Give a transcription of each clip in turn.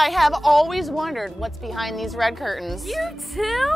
I have always wondered what's behind these red curtains. You too?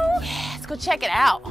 Let's go check it out.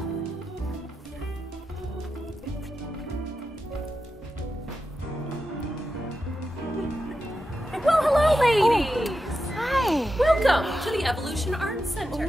Well, hello, oh. ladies. Hi. Welcome to the Evolution Arts Center.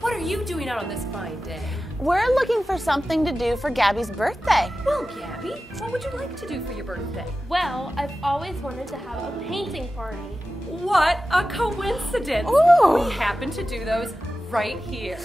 What are you doing out on this fine day? We're looking for something to do for Gabby's birthday. Well, Gabby, what would you like to do for your birthday? Well, I've always wanted to have a painting party. What a coincidence! Ooh. We happen to do those right here.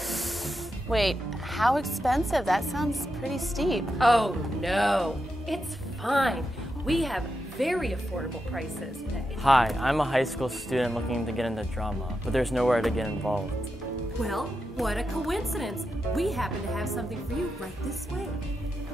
Wait, how expensive? That sounds pretty steep. Oh no, it's fine. We have very affordable prices. Hi, I'm a high school student looking to get into drama, but there's nowhere to get involved. Well, what a coincidence. We happen to have something for you right this way.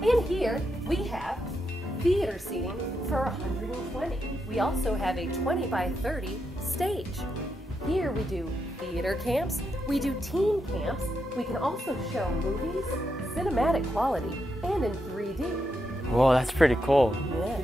And here we have theater seating for 120. We also have a 20 by 30 stage. Here we do theater camps, we do teen camps, we can also show movies, cinematic quality, and in 3D. Whoa, that's pretty cool. Yeah.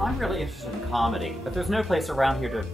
I'm really interested in comedy, but there's no place around here to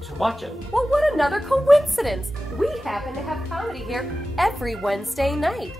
to watch it. Well, what another coincidence! We happen to have comedy here every Wednesday night.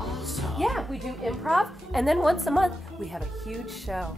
Awesome. Yeah, we do improv, and then once a month we have a huge show.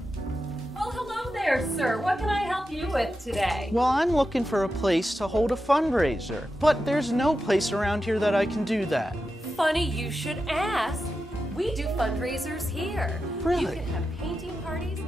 Well, hello there, sir. What can I help you with today? Well, I'm looking for a place to hold a fundraiser, but there's no place around here that I can do that. Funny you should ask. We do fundraisers here. Really? You can have painting parties.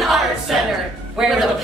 Evolution Art Center, where the